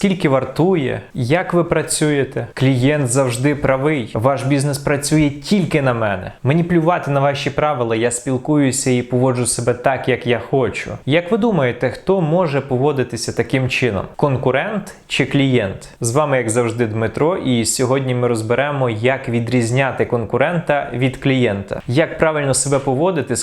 скільки вартує, як ви працюєте. Клієнт завжди правий. Ваш бізнес працює тільки на мене. Мені плювати на ваші правила, я спілкуюся і поводжу себе так, як я хочу. Як ви думаєте, хто може поводитися таким чином? Конкурент чи клієнт? З вами, як завжди, Дмитро, і сьогодні ми розберемо, як відрізняти конкурента від клієнта, як правильно себе поводити з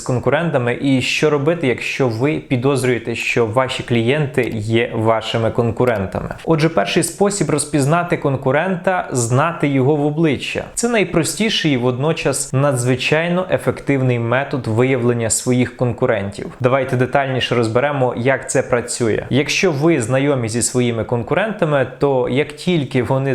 конкурентами, і що робити, якщо ви підозрюєте, що ваші клієнти є вашими конкурентами. Отже, перший спосіб розпізнати конкурента знати його в обличчя. Це найпростіший і водночас надзвичайно ефективний метод виявлення своїх конкурентів. Давайте детальніше розберемо, як це працює. Якщо ви знайомі зі своїми конкурентами, то як тільки вони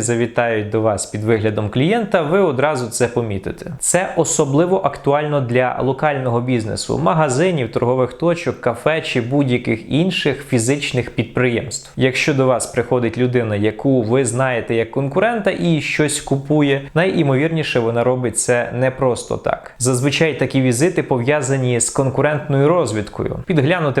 завітають до вас під виглядом клієнта, ви одразу це помітите. Це особливо актуально для локального бізнесу, магазинів, торгових точок, кафе чи будь-яких інших фізичних підприємств. Якщо до вас приходить людина, яку ви знаєте як конкурента, і щось купує, найімовірніше вона робить це не просто так. Зазвичай такі візити пов'язані з конкурентною розвідкою, підглянути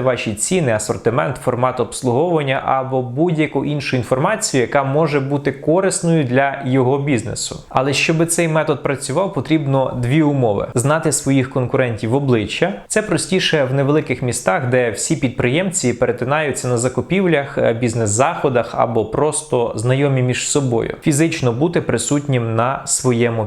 ваші ціни, асортимент, формат обслуговування або будь-яку іншу інформацію, яка може бути корисною для його бізнесу. Але щоб цей метод працював, потрібно дві умови: знати своїх конкурентів в обличчя. Це простіше в невеликих містах, де всі підприємці перетинаються на закупівлях, е, бізнес-заходах або просто знайомі між собою. Фізично бути присутнім на своєму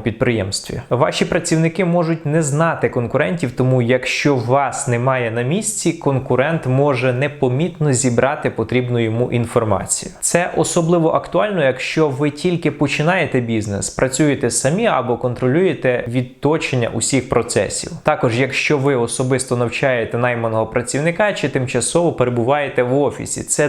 підприємстві. Ваші працівники можуть не знати конкурентів, тому якщо вас немає на місці, конкурент може непомітно зібрати потрібну йому інформацію. Це особливо актуально, якщо ви тільки починаєте бізнес, працюєте самі або контролюєте відточення усіх процесів. Також, якщо ви особисто навчаєте найманого працівника чи тимчасово перебуваєте в офісі, це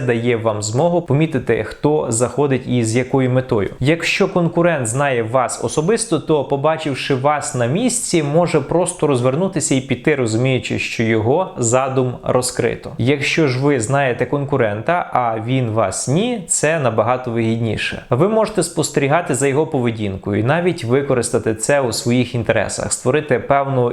дає вам змогу помітити, хто заходить і з якою метою. Якщо конкурент знає вас особисто, то побачивши вас на місці, може просто розвернутися і піти, розуміючи, що його задум розкрито. Якщо ж ви знаєте конкурента, а він вас ні, це набагато вигідніше. Ви можете спостерігати за його поведінкою і навіть використати це у своїх інтересах, створити певну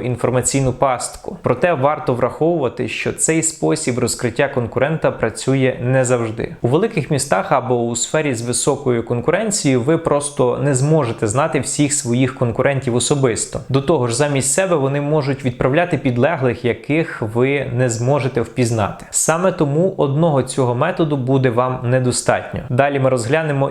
інформаційну пастку. Проте варто враховувати, що цей спосіб розкриття конкурента працює не завжди. У великих містах або у сфері з високою конкуренцією ви просто не зможете знати всіх своїх конкурентів особисто. До того ж, замість себе вони можуть відправляти підлеглих, яких ви не зможете впізнати. Саме тому одного цього методу буде вам недостатньо. Далі ми розглянемо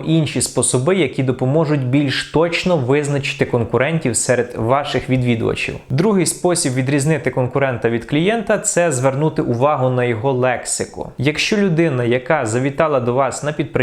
інші способи, які допоможуть більш точно визначити конкурентів серед ваших відвідувачів. Другий спосіб відрізнити конкурента від клієнта це звернути увагу на його лексику. Якщо людина, яка завітала до вас на підприємство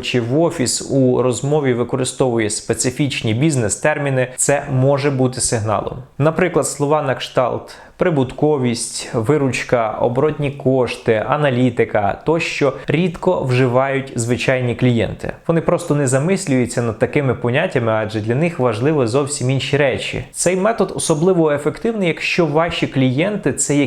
чи в офіс у розмові використовує специфічні бізнес-терміни, це може бути сигналом. Наприклад, слова на кшталт. Прибутковість, виручка, оборотні кошти, аналітика тощо рідко вживають звичайні клієнти. Вони просто не замислюються над такими поняттями, адже для них важливо зовсім інші речі. Цей метод особливо ефективний, якщо ваші клієнти це є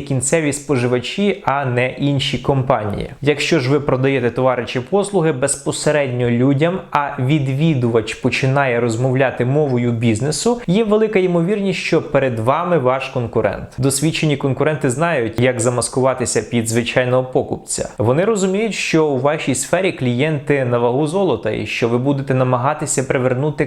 кінцеві споживачі, а не інші компанії. Якщо ж ви продаєте товари чи послуги безпосередньо людям, а відвідувач починає розмовляти мовою бізнесу, є велика ймовірність, що перед вами ваш конкурент. Досвідчені конкуренти знають, як замаскуватися під звичайного покупця. Вони розуміють, що у вашій сфері клієнти на вагу золота, і що ви будете намагатися привернути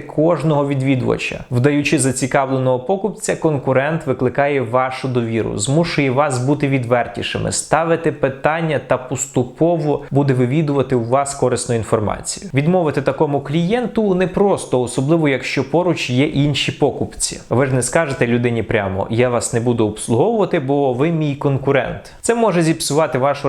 кожного відвідувача. Вдаючи зацікавленого покупця, конкурент викликає вашу довіру, змушує вас бути відвертішими, ставити питання та поступово буде вивідувати у вас корисну інформацію. Відмовити такому клієнту непросто, особливо якщо поруч є інші покупці. Ви ж не скажете людині прямо: я вас не буду обслуговувати, бо ви мій конкурент. Це може зіпсувати вашу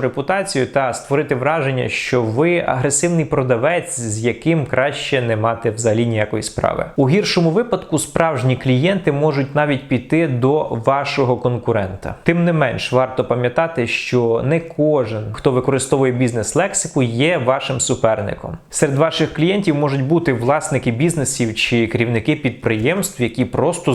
репутацію та створити враження, що ви агресивний продавець, з яким краще не мати взагалі ніякої справи. У гіршому випадку справжні клієнти можуть навіть піти до вашого конкурента. Тим не менш, варто пам'ятати, що не кожен, хто використовує бізнес-лексику, є вашим суперником. Серед ваших клієнтів можуть бути власники бізнесів чи керівники підприємств, які просто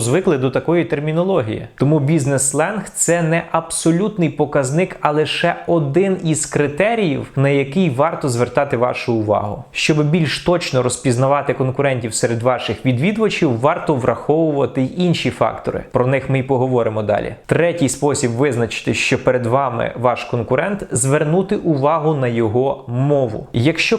звикли до такої термінології. Тому бізнес-сленг сленг це не абсолютний показник, а лише один із критеріїв, на який варто звертати вашу увагу. Щоб більш точно розпізнавати конкурентів серед ваших відвідувачів, варто враховувати й інші фактори. Про них ми й поговоримо далі. Третій спосіб визначити, що перед вами ваш конкурент, звернути увагу на його мову. Якщо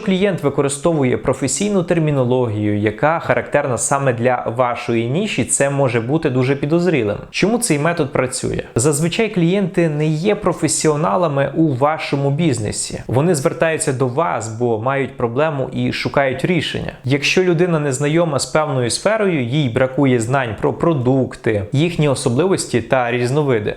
клієнт використовує професійну термінологію, яка характерна саме для вашої ніші, це може бути дуже підозрілим. Чому цей метод працює? Зазвичай клієнти не є професіоналами у вашому бізнесі. Вони звертаються до вас, бо мають проблему і шукають рішення. Якщо людина не знайома з певною сферою, їй бракує знань про продукти, їхні особливості та різновиди.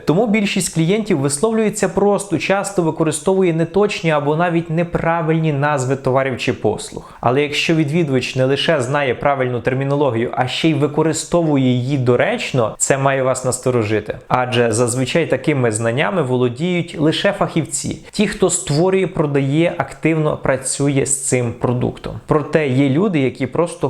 Тому більшість клієнтів висловлюється просто, часто використовує неточні або навіть неправильні назви товарів чи послуг. Але якщо відвідувач не лише знає правильну термінологію, а ще й використовує її доречно, це має вас насторожити. Адже зазвичай такими знаннями володіють лише фахівці, ті, хто створює, продає, активно працює з цим продуктом. Проте є люди, які просто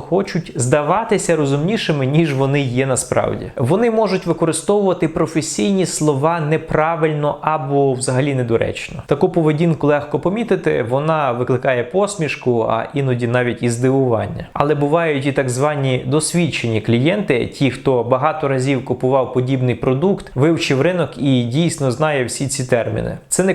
хочуть здаватися розумнішими, ніж вони є насправді. Вони можуть використовувати професійні слова неправильно або взагалі недоречно. Таку поведінку легко помітити, вона викликає посмішку, а іноді навіть і здивування. Але бувають і так звані досвідчені клієнти, ті, хто багато разів купував подібний продукт, вивчив ринок і дійсно знає всі ці терміни. Це не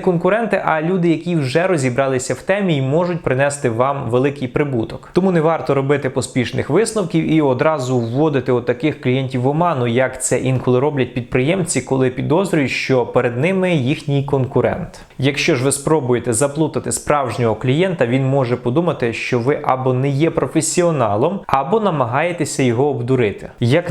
конкуренти, а люди, які вже розібралися в темі і можуть принести вам великий прибуток. Тому не варто робити поспішних висновків і одразу вводити отаких клієнтів в оману, як це інколи роблять підприємці, коли підозрюють, що перед ними їхній конкурент. Якщо ж ви спробуєте заплутати справжнього клієнта, він може подумати, що ви або не є професіоналом, або намагаєтеся його обдурити. Як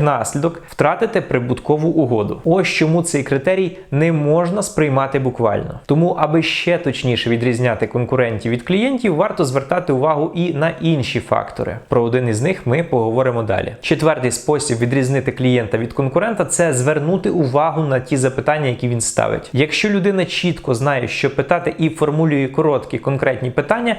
наслідок, втратите прибуткову угоду. Ось чому цей критерій не можна сприймати буквально. Тому, аби ще точніше відрізняти конкурентів від клієнтів, варто звертати увагу і на інші фактори. Про один із них ми поговоримо далі. Четвертий спосіб відрізнити клієнта від конкурента це звернути увагу на ті запитання, які він ставить. Якщо людина чітко знає, що питати і формулює короткі конкретні питання,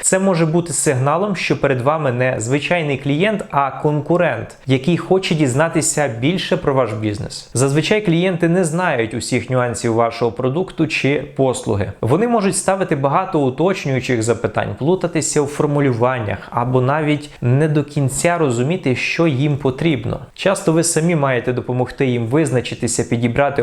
це може бути сигналом, що перед вами не звичайний клієнт, а конкурент, який хоче дізнатися більше про ваш бізнес. Зазвичай клієнти не знають усіх нюансів вашого продукту чи послуги. Вони можуть ставити багато уточнюючих запитань, плутатися у формулюваннях або навіть не до кінця розуміти, що їм потрібно. Часто ви самі маєте допомогти їм визначитися, підібрати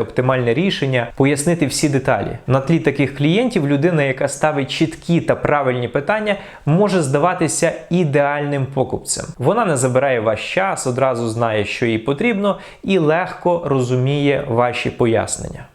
оптимальне рішення, пояснити всі деталі. На тлі таких клієнтів людина, яка ставить чіткі та правильні питання, може здаватися ідеальним покупцем. Вона не забирає ваш час, одразу знає, що їй потрібно, і легко розуміє ваші пояснення.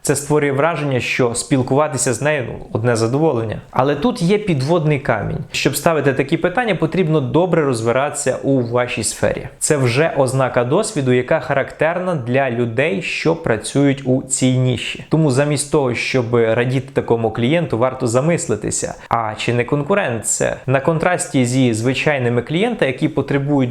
Це створює враження, що спілкуватися з нею ну, одне задоволення. Але тут є підводний камінь. Щоб ставити такі питання, потрібно добре розбиратися у вашій сфері. Це вже ознака досвіду, яка характерна для людей, що працюють у цій ніші. Тому замість того, щоб радіти такому клієнту, варто замислитися, а чи не конкурент це на контрасті зі звичайними клієнтами, які потребують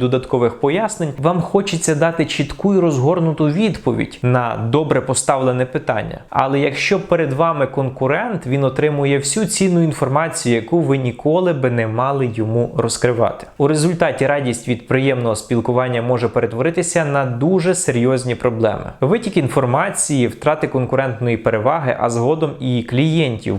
додаткових пояснень, вам хочеться дати чітку і розгорнуту відповідь на добре поставлене питання. Але якщо перед вами конкурент, він отримує всю цінну інформацію, яку ви ніколи би не мали йому розкривати. У результаті радість від приємного спілкування може перетворитися на дуже серйозні проблеми. Витік інформації, втрати конкурентної переваги, а згодом і клієнтів,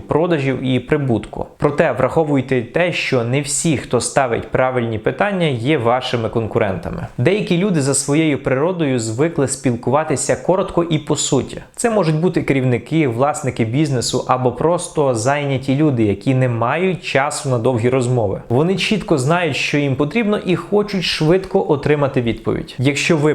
продажів і прибутку. Проте враховуйте те, що не всі, хто ставить правильні питання, є вашими конкурентами. Деякі люди за своєю природою звикли спілкуватися коротко і по суті. Це можуть бути керівники, власники бізнесу або просто зайняті люди, які не мають часу на довгі розмови. Вони чітко знають, що їм потрібно, і хочуть швидко отримати відповідь. Якщо ви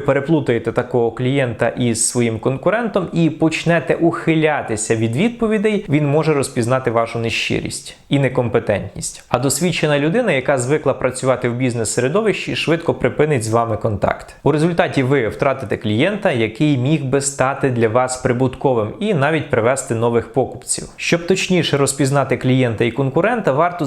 переплутаєте такого клієнта із своїм конкурентом і почнете ухилятися від відповідей, він може розпізнати вашу нещирість і некомпетентність. А досвідчена людина, яка звикла працювати в бізнес-середовищі, швидко припинить з вами контакт. У результаті ви втратите клієнта, який міг би стати для вас прибутковим і навіть привести нових покупців. Щоб точніше розпізнати клієнта і конкурента, варто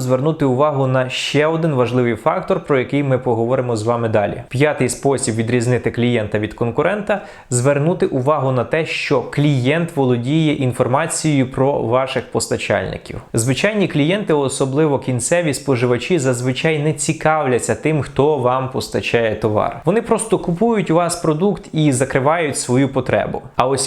звернути увагу на ще один важливий фактор, про який ми поговоримо з вами далі. П'ятий спосіб відрізнити клієнта від конкурента звернути увагу на те, що клієнт володіє інформацією про ваших постачальників. Звичайні клієнти, особливо кінцеві споживачі, зазвичай не цікавляться тим, хто вам постачає товар. Вони просто купують у вас продукт і закривають свою потребу. А ось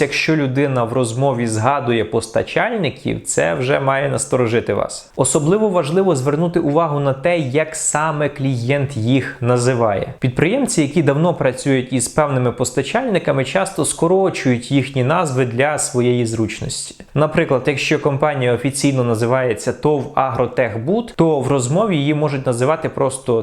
якщо людина людина в розмові згадує постачальників, це вже має насторожити вас. Особливо важливо звернути увагу на те, як саме клієнт їх називає. Підприємці, які давно працюють із певними постачальниками, часто скорочують їхні назви для своєї зручності. Наприклад, якщо компанія офіційно називається ТОВ Агротехбуд, то в розмові її можуть називати просто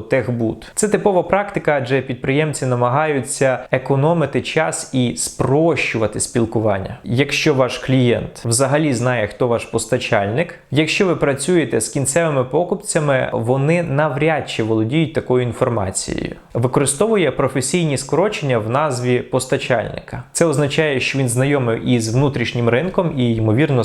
Техбуд. Це типова практика, адже підприємці намагаються економити час і спрощувати спілкування. Якщо ваш клієнт взагалі знає, хто ваш постачальник, якщо ви працюєте з кінцевими покупцями, вони навряд чи володіють такою інформацією. Використовує професійні скорочення в назві постачальника. Це означає, що він знайомий із внутрішнім ринком і, ймовірно,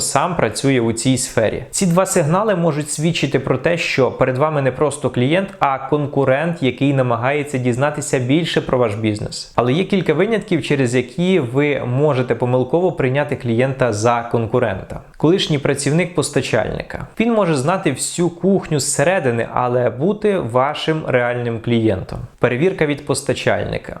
сам працює у цій сфері. Ці два сигнали можуть свідчити про те, що перед вами не просто клієнт, а конкурент, який намагається дізнатися більше про ваш бізнес. Але є кілька винятків, через які ви можете помилково прийняти клієнта за конкурента. Колишній працівник постачальника. Він може знати всю кухню зсередини, але бути вашим реальним клієнтом. Перевірка від постачальника.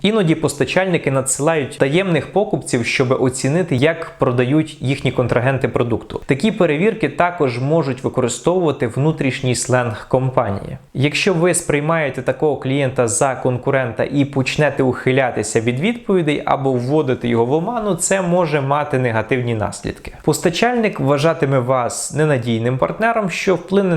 Іноді постачальники надсилають таємних покупців, щоб оцінити, як продають їхні контрагенти продукту. Такі перевірки також можуть використовувати внутрішній сленг компанії. Якщо ви сприймаєте такого клієнта за конкурента і почнете ухилятися від відповідей або вводити його в оману, це може мати негативні наслідки. Постачальник вважатиме вас ненадійним партнером, що вплине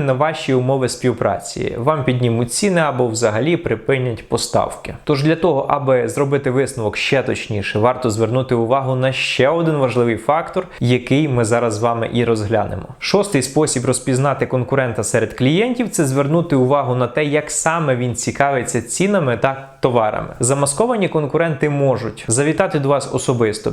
на ваші умови співпраці. Вам піднімуть ціни або взагалі припинять поставки. Тож для того, аби зробити висновок ще точніше, варто звернути увагу на ще один важливий фактор, який ми зараз з вами і розглянемо. Шостий спосіб розпізнати конкурента серед клієнтів це звернути увагу на те, як саме він цікавиться цінами та товарами. Замасковані конкуренти можуть завітати до вас особисто,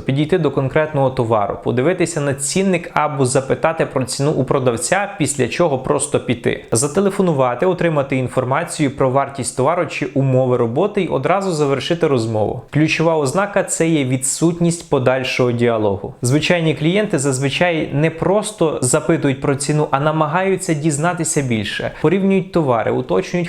підійти до конкретного товару, подивитися на цінник або запитати про ціну у продавця, після чого просто піти, зателефонувати, отримати інформацію про вартість товару чи умови роботи і одразу завершити розмову. Ключова ознака це є відсутність подальшого діалогу. Звичайні клієнти зазвичай не просто запитують про ціну, а намагаються дізнатися більше, порівнюють товари, уточнюють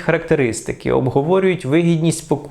характеристики, обговорюють вигідність покупки.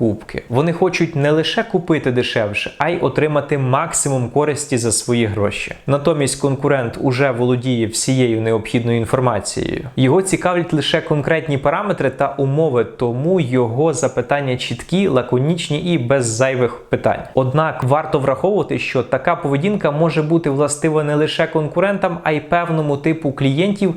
Вони хочуть не лише купити дешевше, а й отримати максимум користі за свої гроші. Натомість конкурент уже володіє всією необхідною інформацією. Його цікавлять лише конкретні параметри та умови, тому його запитання чіткі, лаконічні і без зайвих питань. Однак варто враховувати, що така поведінка може бути властива не лише конкурентам, а й певному типу клієнтів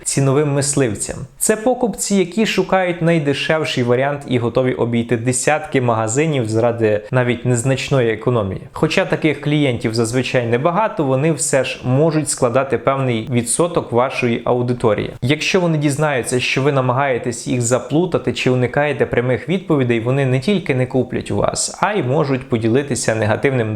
ціновим мисливцям. Це покупці, які шукають найдешевший варіант і готові обійти десятки магазинів заради навіть незначної економії. Хоча таких клієнтів зазвичай небагато, вони все ж можуть складати певний відсоток вашої аудиторії. Якщо вони дізнаються, що ви намагаєтесь їх заплутати чи уникаєте прямих відповідей, вони не тільки не куплять у вас, а й можуть поділитися негативним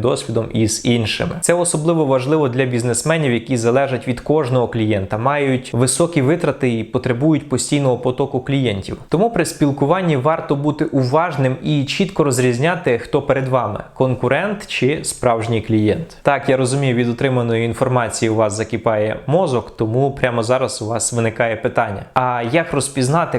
досвідом із іншими. Це особливо важливо для бізнесменів, які залежать від кожного клієнта, мають високі витрати і потребують постійного потоку клієнтів. Тому при спілкуванні варто бути уважним і чітко розрізняти, хто перед вами конкурент чи справжній клієнт. Так, я розумію, від отриманої інформації у вас закипає мозок, тому прямо зараз у вас виникає питання: а як розпізнати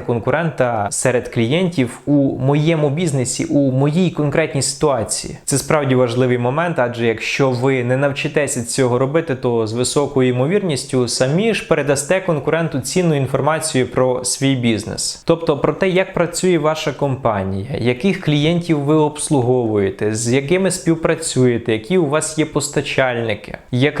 конкурента серед клієнтів у моєму бізнесі, у моїй конкретній ситуації? Це справді важливий момент, адже якщо ви не навчитеся цього робити, то з високою ймовірністю самі ж передасте конкуренту цінну інформацію про свій бізнес, тобто про те, як працює ваша компанія, яких клієнтів ви обслуговуєте, з якими співпрацюєте, які у вас є постачальники. Як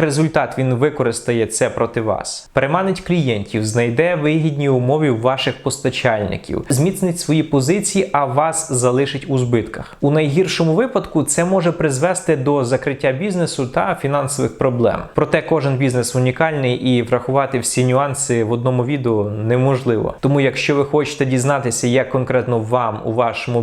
результат він використає це проти вас, переманить клієнтів, знайде вигідні умови ваших постачальників, зміцнить свої позиції, а вас залишить у збитках. У найгіршому випадку це може призвести до закриття бізнесу та фінансових проблем. Проте кожен бізнес унікальний і врахувати всі нюанси в одному відео неможливо. Тому, якщо ви хочете дізнатися, як конкретно вам у вашому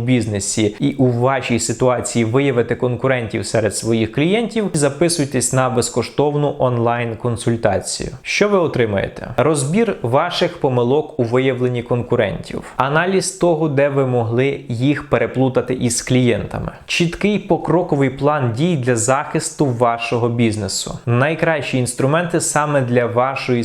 бізнесі і у вашій ситуації виявити конкурентів серед своїх клієнтів, записуйтесь на безкоштовну онлайн-консультацію. Що ви отримаєте? Розбір ваших помилок у виявленні конкурентів, аналіз того, де ви могли їх переплутати із клієнтами, чіткий покроковий план дій для захисту вашого бізнесу, найкращі інструменти саме для вашої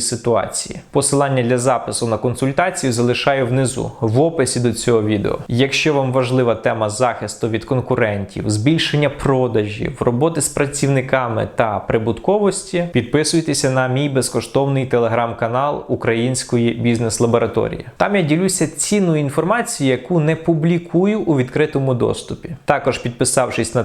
ситуації. Посилання для запису на консультацію залишаю внизу в описі до цього відео. Якщо вам важлива тема захисту, захисту від конкурентів, збільшення продажів, роботи з працівниками та прибутковості, підписуйтеся на мій безкоштовний телеграм-канал Української бізнес-лабораторії. Там я ділюся цінною інформацією, яку не публікую у відкритому доступі. Також підписавшись на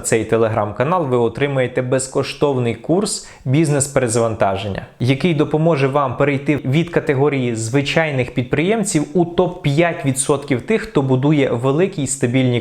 цей телеграм-канал, ви отримаєте безкоштовний курс бізнес-перезавантаження, який допоможе вам перейти від категорії звичайних підприємців у топ 5% тих, хто будує великі й стабільні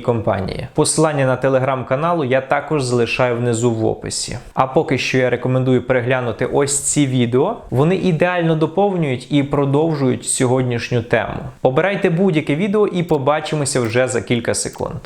компанії. Посилання на телеграм-каналу я також залишаю внизу в описі. А поки що я рекомендую переглянути ось ці відео. Вони ідеально доповнюють і продовжують сьогоднішню тему. Обирайте будь-яке відео і побачимося вже за кілька секунд.